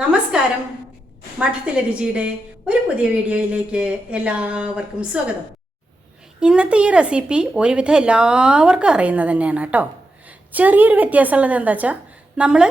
നമസ്കാരം. മഠത്തിലെ രുചിയുടെ ഒരു പുതിയ വീഡിയോയിലേക്ക് എല്ലാവർക്കും സ്വാഗതം. ഇന്നത്തെ ഈ റെസിപ്പി ഒരുവിധം എല്ലാവർക്കും അറിയുന്നത് തന്നെയാണ് കേട്ടോ. ചെറിയൊരു വ്യത്യാസമുള്ളത് എന്താ വെച്ചാൽ നമ്മൾ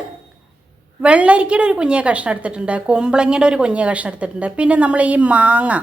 വെള്ളരിക്കയുടെ ഒരു കുഞ്ഞിയ കഷ്ണം എടുത്തിട്ടുണ്ട് കുമ്പളങ്ങയുടെ ഒരു കുഞ്ഞിയ കഷ്ണം എടുത്തിട്ടുണ്ട് പിന്നെ നമ്മൾ ഈ മാങ്ങ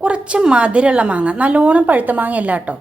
കുറച്ച് മധുരമുള്ള മാങ്ങ നല്ലോണം പഴുത്ത മാങ്ങയല്ല കേട്ടോ.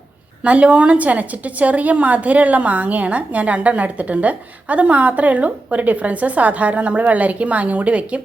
നല്ലോണം ചെനച്ചിട്ട് ചെറിയ മധുരമുള്ള മാങ്ങയാണ് ഞാൻ രണ്ടെണ്ണം എടുത്തിട്ടുണ്ട്. അത് മാത്രമേ ഉള്ളൂ ഒരു ഡിഫറൻസ് സാധാരണ നമ്മൾ വെള്ളരിക്ക് മാങ്ങ കൂടി വെക്കും.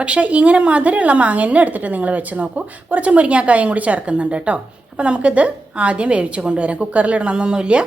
പക്ഷേ ഇങ്ങനെ മധുരമുള്ള മാങ്ങ തന്നെ എടുത്തിട്ട് നിങ്ങൾ വെച്ച് നോക്കൂ. കുറച്ച് മുരിങ്ങാക്കായും കൂടി ചേർക്കുന്നുണ്ട് കേട്ടോ. അപ്പോൾ നമുക്കിത് ആദ്യം വേവിച്ച് കൊണ്ടുവരാം. കുക്കറിലിടണമെന്നൊന്നുമില്ല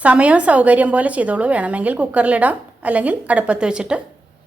സമയവും സൗകര്യം പോലെ ചെയ്തോളൂ. വേണമെങ്കിൽ കുക്കറിലിടാം അല്ലെങ്കിൽ അടുപ്പത്ത് വെച്ചിട്ട്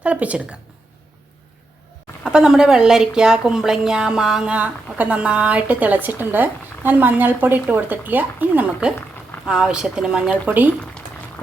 തിളപ്പിച്ചെടുക്കാം. അപ്പോൾ നമ്മുടെ വെള്ളരിക്ക കുമ്പളങ്ങ മാങ്ങ ഒക്കെ നന്നായിട്ട് തിളച്ചിട്ടുണ്ട്. ഞാൻ മഞ്ഞൾപ്പൊടി ഇട്ട് കൊടുത്തിട്ടില്ല. ഇനി നമുക്ക് ആവശ്യത്തിന് മഞ്ഞൾപ്പൊടി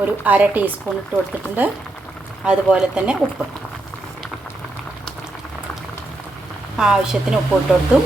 ഒരു അര ടീസ്പൂൺ ഇട്ട് കൊടുത്തിട്ടുണ്ട്. അതുപോലെ തന്നെ ഉപ്പ്. ആവശ്യത്തിന് ഉപ്പ് ഇട്ട് കൊടുത്തു.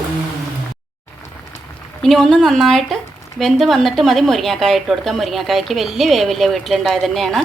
ഇനി ഒന്ന് നന്നായിട്ട് വെന്ത് വന്നിട്ട് മതി. മുരിങ്ങാക്കായ ഇട്ട് കൊടുക്കാം. മുരിങ്ങാക്കായ്ക്ക് വലിയ വേവില്ല വീട്ടിലുണ്ടായത് തന്നെയാണ്.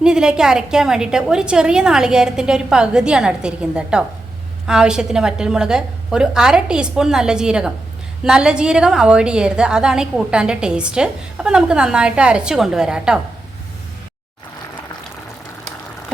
ഇനി ഇതിലേക്ക് അരയ്ക്കാൻ വേണ്ടിയിട്ട് ഒരു ചെറിയ നാളികേരത്തിന്റെ ഒരു പകുതിയാണ് എടുത്തിരിക്കുന്നത് കേട്ടോ. ആവശ്യത്തിന് വറ്റൽമുളക് ഒരു അര ടീസ്പൂൺ നല്ല ജീരകം. നല്ല ജീരകം അവോയ്ഡ് ചെയ്യരുത്. അതാണ് ഈ കൂട്ടാന്റെ ടേസ്റ്റ് അപ്പോൾ നമുക്ക് നന്നായിട്ട് അരച്ച് കൊണ്ടുവരാം കേട്ടോ.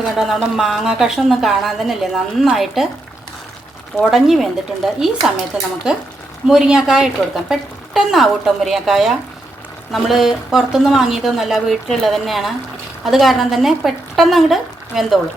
കേട്ടോ നമ്മുടെ മാങ്ങ കഷ്ണം ഒന്നും കാണാൻ തന്നെ ഇല്ലേ. നന്നായിട്ട് ഉടഞ്ഞു വെന്തിട്ടുണ്ട്. ഈ സമയത്ത് നമുക്ക് മുരിങ്ങക്കായ ഇട്ട് കൊടുക്കാം. പെട്ടെന്നാവും കേട്ടോ മുരിങ്ങക്കായ. നമ്മൾ പുറത്തുനിന്ന് വാങ്ങിയതൊന്നുമല്ല വീട്ടിലുള്ളത് തന്നെയാണ്. അത് കാരണം തന്നെ പെട്ടെന്ന് അങ്ങോട്ട് വെന്തോളും.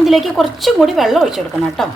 ഇതിലേക്ക് കുറച്ചും കൂടി വെള്ളം ഒഴിച്ചു കൊടുക്കണം കേട്ടോ.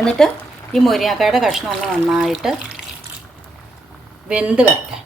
എന്നിട്ട് ഈ മുരിങ്ങക്കായുടെ കഷ്ണം ഒന്ന് നന്നായിട്ട് വെന്ത് വരട്ടെ.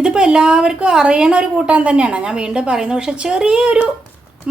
ഇതിപ്പോൾ എല്ലാവർക്കും അറിയണ ഒരു കൂട്ടാൻ തന്നെയാണ്. ഞാൻ വീണ്ടും പറയുന്നത് പക്ഷേ ചെറിയൊരു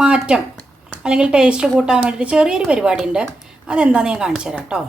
മാറ്റം അല്ലെങ്കിൽ ടേസ്റ്റ് കൂട്ടാൻ വേണ്ടിയിട്ട് ചെറിയൊരു പരിപാടി ഉണ്ട് അതെന്താണെന്ന് ഞാൻ കാണിച്ചു തരാം കേട്ടോ.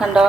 കണ്ടോ?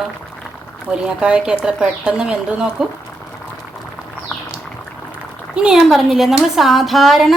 മുരിങ്ങക്കായൊക്കെ എത്ര പെട്ടെന്ന് വെന്തു നോക്കൂ. ഇനി ഞാൻ പറഞ്ഞില്ലേ നമ്മൾ സാധാരണ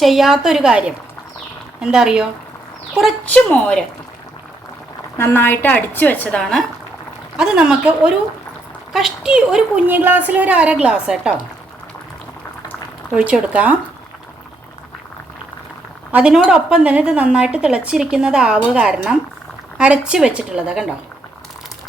ചെയ്യാത്തൊരു കാര്യം. എന്താ അറിയോ കുറച്ച് മോര് നന്നായിട്ട് അടിച്ചു വെച്ചതാണ്. അത് നമുക്ക് ഒരു കഷ്ടി ഒരു കുഞ്ഞു ഗ്ലാസ്സിൽ ഒരു അര ഗ്ലാസ് കേട്ടോ. ഒഴിച്ചു കൊടുക്കാം അതിനോടൊപ്പം തന്നെ ഇത് നന്നായിട്ട് തിളച്ചിരിക്കുന്നതാവുക കാരണം അരച്ച് വെച്ചിട്ടുള്ളത് കണ്ടോ?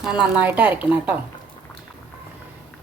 ഞാൻ നന്നായിട്ട് അരയ്ക്കണം കേട്ടോ.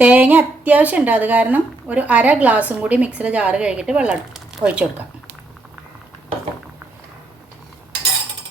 തേങ്ങ അത്യാവശ്യം ഉണ്ട്. അത് കാരണം ഒരു അര ഗ്ലാസും കൂടി മിക്സിയുടെ ജാറ് കഴുകിയിട്ട് വെള്ളം ഒഴിച്ചു കൊടുക്കാം.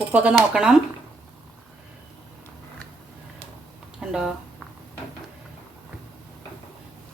ഉപ്പൊക്കെ നോക്കണം. കണ്ടോ?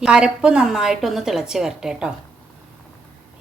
ഈ അരപ്പ് നന്നായിട്ടൊന്ന് തിളച്ച് വരട്ടെ കേട്ടോ.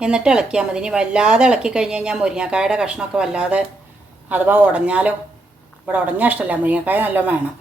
എന്നിട്ട് ഇളക്കിയാൽ മതി. ഇനി വല്ലാതെ ഇളക്കി കഴിഞ്ഞ് കഴിഞ്ഞാൽ മുരിങ്ങക്കായുടെ കഷ്ണമൊക്കെ വല്ലാതെ അഥവാ ഉടഞ്ഞാലോ? ഇവിടെ ഉടഞ്ഞാൽ ഇഷ്ടമല്ല മുരിങ്ങക്കായ നല്ല വേണം.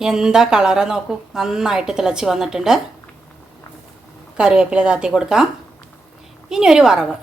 എന്താ കളറ് നോക്കൂ. നന്നായിട്ട് തിളച്ച് വന്നിട്ടുണ്ട്. കറിവേപ്പില താത്തി കൊടുക്കാം. ഇനി ഒരു വറവ്.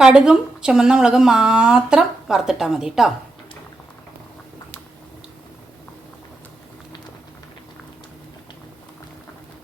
കടുകും ചുമന്ന മുളകും മാത്രം വറുത്തിട്ടാൽ മതി കേട്ടോ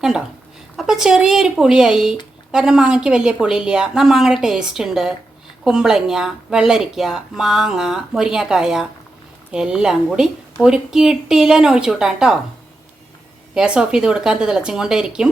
കണ്ടോ? അപ്പോൾ ചെറിയൊരു പുളിയായി. കാരണം മാങ്ങയ്ക്ക് വലിയ പുളിയില്ല. എന്നാ മാങ്ങയുടെ ടേസ്റ്റ് ഉണ്ട്. കുമ്പളങ്ങ വെള്ളരിക്ക മാങ്ങ മുരിങ്ങക്കായ എല്ലാം കൂടി ഒരു ഒഴിച്ചു വിട്ടാം കേട്ടോ. ഗ്യാസ് ഓഫ് ചെയ്ത് കൊടുക്കാൻ തിളച്ചും തിളച്ചും കൊണ്ടേയിരിക്കും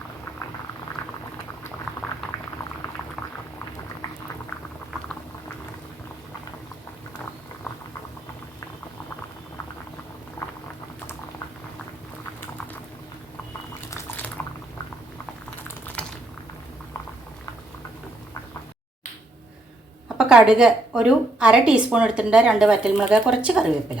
അപ്പോൾ കടുക് ഒരു അര ടീസ്പൂൺ എടുത്തിട്ടുണ്ട് രണ്ട് വറ്റൽമുളക് കുറച്ച് കറിവേപ്പില.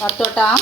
വറുത്തോട്ടാം.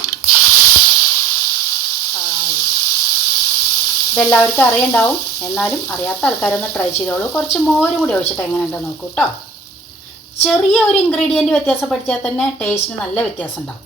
ഇതെല്ലാവർക്കും അറിയണ്ടാവും. എന്നാലും അറിയാത്ത ആൾക്കാരൊന്ന് ട്രൈ ചെയ്തോളൂ. കുറച്ച് മോരും കൂടി ഒഴിച്ചിട്ട് എങ്ങനെയുണ്ടെന്ന് നോക്കൂ കേട്ടോ ചെറിയ ഒരു ഇൻഗ്രീഡിയന്റ് വ്യത്യാസം പഠിച്ചാൽ തന്നെ ടേസ്റ്റിന് നല്ല വ്യത്യാസം ഉണ്ടാവും.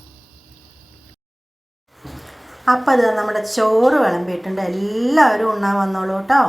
അപ്പം അത് നമ്മുടെ ചോറ് വിളമ്പിയിട്ടുണ്ട്. എല്ലാവരും ഉണ്ണാൻ വന്നോളൂ കേട്ടോ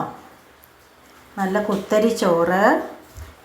നല്ല കുത്തരി ചോറ്.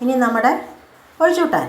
ഇനി നമ്മുടെ ഒഴിച്ചു കൂട്ടാൻ.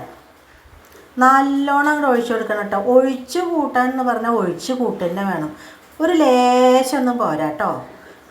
നല്ലോണം അങ്ങോട്ട് ഒഴിച്ചു കൊടുക്കണം കേട്ടോ. ഒഴിച്ചു കൂട്ടാൻ എന്ന് പറഞ്ഞാൽ ഒഴിച്ചു കൂട്ടന്നെ വേണം. ഒരു ലേശമൊന്നും പോരാ കേട്ടോ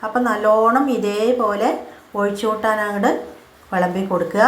അപ്പം നല്ലോണം ഇതേപോലെ ഒഴിച്ചു കൂട്ടാൻ അങ്ങോട്ട് വിളമ്പി കൊടുക്കുക.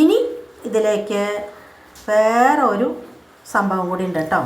ഇനി ഇതിലേക്ക് വേറെ ഒരു സംഭവം കൂടി ഉണ്ട് കേട്ടോ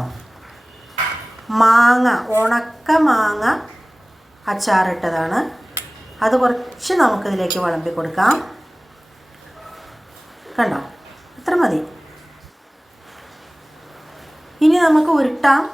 മാങ്ങ ഉണക്ക മാങ്ങ അച്ചാറിട്ടതാണ്. അത് കുറച്ച് നമുക്കിതിലേക്ക് വിളമ്പി കൊടുക്കാം. കണ്ടോ? അത്ര മതി. ഇനി നമുക്ക് ഉരുട്ടാം.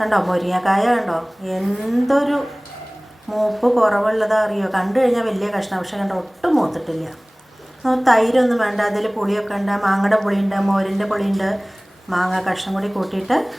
കണ്ടോ? മുരിങ്ങക്കായ കണ്ടോ? എന്തൊരു മൂപ്പ് കുറവുള്ളതാ അറിയോ? കണ്ടു കഴിഞ്ഞാൽ വലിയ കഷ്ണം. പക്ഷെ കണ്ടോ? ഒട്ടും മൂത്തിട്ടില്ല. തൈരൊന്നും വേണ്ട. അതിൽ പുളിയൊക്കെ ഉണ്ട്. മാങ്ങയുടെ പുളിയുണ്ട് മോരിന്റെ പുളിയുണ്ട്. മാങ്ങ കഷ്ണം കൂടി കൂട്ടിയിട്ട്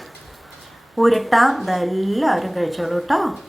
ഉരുട്ടാം. ഇതെല്ലാവരും കഴിച്ചോളൂ കേട്ടോ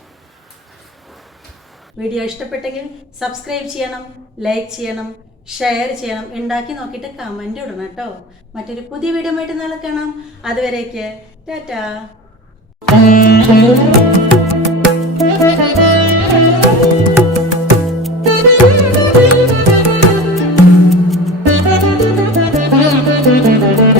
വീഡിയോ ഇഷ്ടപ്പെട്ടെങ്കിൽ സബ്സ്ക്രൈബ് ചെയ്യണം ലൈക്ക് ചെയ്യണം ഷെയർ ചെയ്യണം ഉണ്ടാക്കി നോക്കിയിട്ട് കമന്റ് ഇടണം കേട്ടോ. മറ്റൊരു പുതിയ വീഡിയോ ആയിട്ട് നാളെ കാണാം. അതുവരേക്ക് ടാറ്റാ.